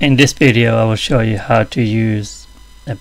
In this video I will show you how to use a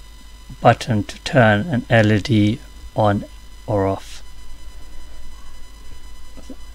button to turn an LED on or off.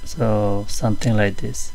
So something like this.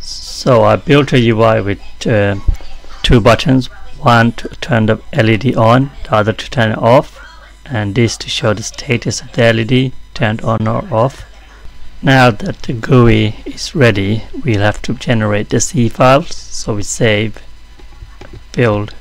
So I built a UI with uh, two buttons, one to turn the LED on, the other to turn it off and this to show the status of the LED turned on or off. Now that the GUI is ready, we'll have to generate the C files. So we save, build.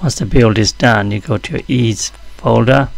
Once the build is done, you go to your EEZ folder,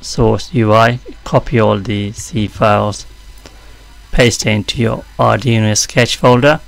source UI, copy all the C files, paste it into your Arduino sketch folder.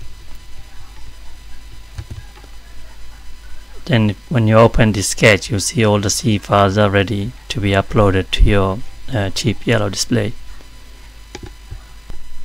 Then when you open the sketch, you'll see all the C files are ready to be uploaded to your uh, cheap yellow display.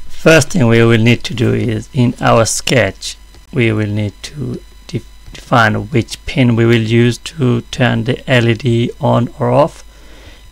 First thing we will need to do is in our sketch we will need to de define which pin we will use to turn the LED on or off.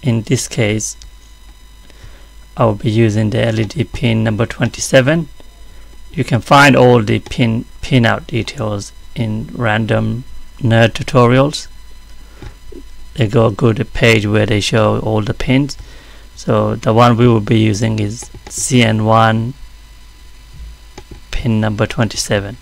In this case I will be using the LED pin number 27. You can find all the pin pinout details in random nerd tutorials. They go good page where they show all the pins so the one we will be using is CN1 pin number 27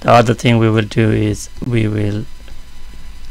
the other thing we will do is we will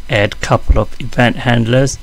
add couple of event handlers.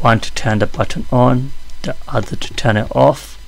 One to turn the button on the other to turn it off.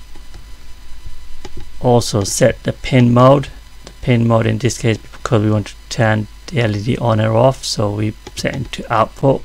Also set the pin mode. The pin mode in this case because we want to turn the LED on or off so we set it to output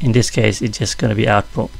in this case it's just going to be output.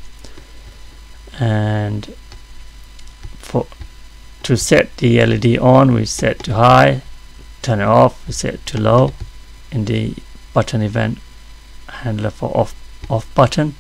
And for to set the LED on we set to high turn it off we set to low in the button event handler for off off button.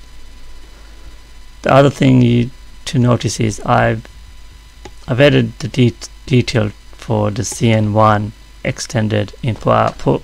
The other thing you to notice is I've I've added the de detail for the CN1 extended input output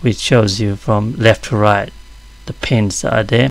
which shows you from left to right the pins are there.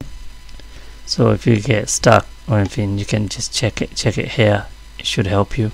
So if you get stuck or anything you can just check it check it here. It should help you.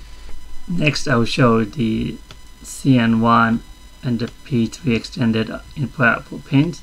Next I will show the CN1 and the P3 extended input output pins.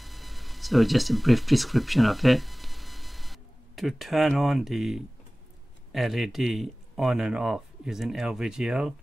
So just a brief description of it. To turn on the LED on and off using LVGL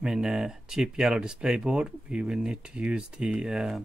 I mean a cheap yellow display board we will need to use the uh,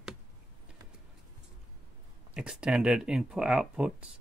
extended input outputs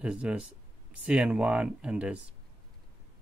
there's this CN1 and there's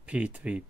P3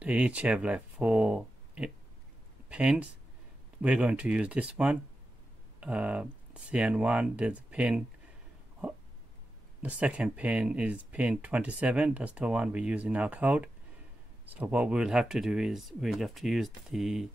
they each have like four pins. We're going to use this one uh, CN1 there's a pin. The second pin is pin 27 that's the one we use in our code. So what we'll have to do is we'll have to use the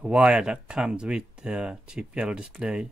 the wire that comes with the cheap yellow display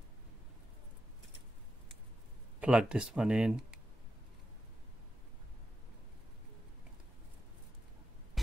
plug this one in.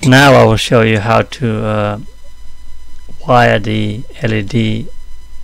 Now I will show you how to uh, wire the LED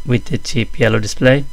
with the cheap yellow display.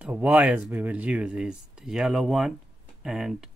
The wires we will use is the yellow one and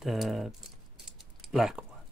the black one.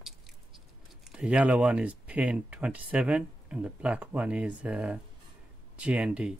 The yellow one is pin 27 and the black one is uh, GND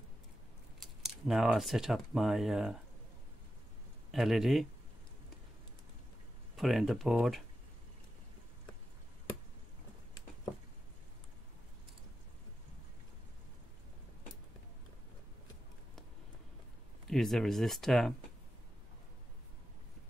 now I'll set up my uh, LED put it in the board. Use the resistor.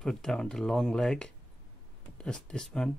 Put down the long leg. That's this one.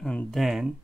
And then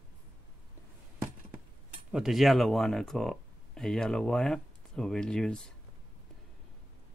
for the yellow one I got a yellow wire. So we'll use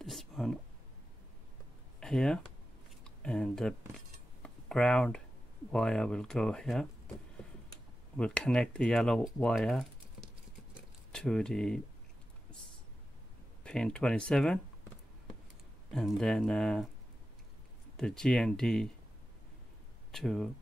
this one here. And the ground wire will go here. We'll connect the yellow wire to the pin 27 and then uh, the GND to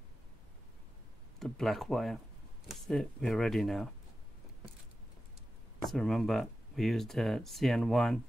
the black wire. That's it. We're ready now so remember we used the CN1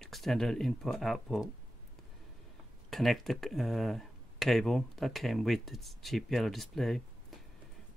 extended input output connect the uh, cable that came with its cheap yellow display.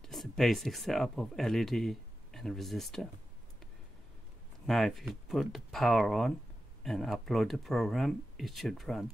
Just a basic setup of LED and resistor. Now if you put the power on and upload the program it should run